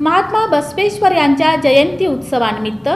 महात्मा बसवेश्वर यांच्या जयंती उत्सवानिमित्त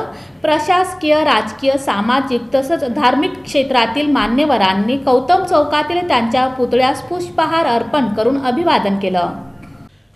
प्रशासकीय राजकीय सामाजिक तसंच धार्मिक क्षेत्रातील मान्यवरांनी कौतम चौकातील त्यांच्या पुतळ्यास पुष्पहार अर्पण करून अभिवादन केलं.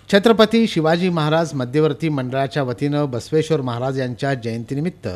छत्रपती शिवाजी महाराज मध्यवर्ती मंडळाच्या वतीनं बसवेश्वर महाराज यांच्या जयंतीनिमित्त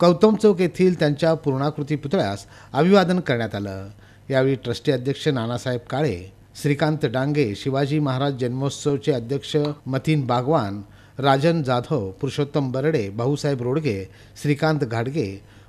कौतम चौक येथील त्यांच्या पूर्णाकृती पुतळ्यास अभिवादन करण्यात आलं. यावेळी ट्रस्टी अध्यक्ष नानासाहेब काळे श्रीकांत डांगे शिवाजी महाराज जन्मोत्सवचे अध्यक्ष मतीन बागवान राजन जाधव पुरुषोत्तम बरडे भाऊसाहेब रोडगे श्रीकांत घाडगे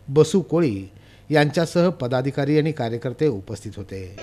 बसू कोळी यांच्यासह पदाधिकारी आणि कार्यकर्ते उपस्थित होते.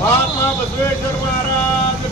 महात्मा बसवेश्वर महाराज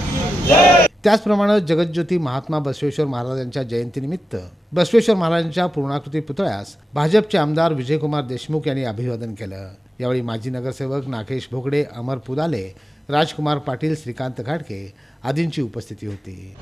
जय त्याचप्रमाणे जगज्योती महात्मा बसवेश्वर महाराज यांच्या जयंतीनिमित्त बसवेश्वर महाराजांच्या पूर्णाकृती पुतळ्यास भाजपचे आमदार विजयकुमार देशमुख यांनी अभिवादन केलं. यावेळी माजी नगरसेवक नागेश भोगडे अमर पुदाले राजकुमार पाटील श्रीकांत घाटके आदींची उपस्थिती होती.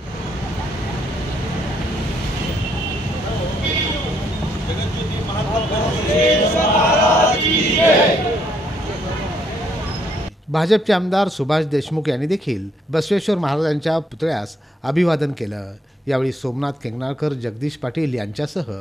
भाजपचे आमदार सुभाष देशमुख यांनी देखील बसवेश्वर महाराजांच्या पुतळ्यास अभिवादन केलं. यावेळी सोमनाथ केंगणाळकर जगदीश पाटील यांच्यासह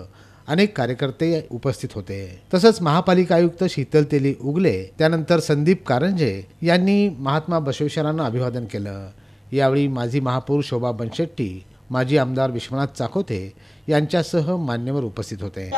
अनेक कार्यकर्ते उपस्थित होते. तसंच महापालिका आयुक्त शीतल तेली उगले त्यानंतर संदीप कारंजे यांनी महात्मा बसवेश्वरांना अभिवादन केलं. यावेळी माजी महापौर शोभा बनशेट्टी माजी आमदार विश्वनाथ चाकोते यांच्यासह मान्यवर उपस्थित होते.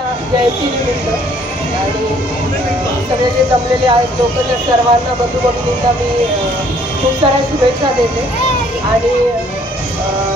आणि सगळे जे जमलेले आहेत लोक त्या सर्वांना बंधू भगिनींना मी खूप साऱ्या शुभेच्छा देते. आणि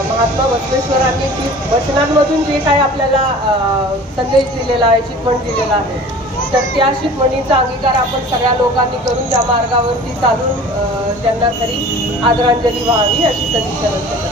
महात्मा बसवेश्वरांनी ती वचनांमधून जे काय आपल्याला संदेश दिलेला आहे शिकवण दिलेला आहे तर त्या शिकवणीचा अंगीकार आपण सगळ्या लोकांनी करून त्या मार्गावरती चालून त्यांना खरी आदरांजली व्हावी अशी सदिच्छा व्यक्त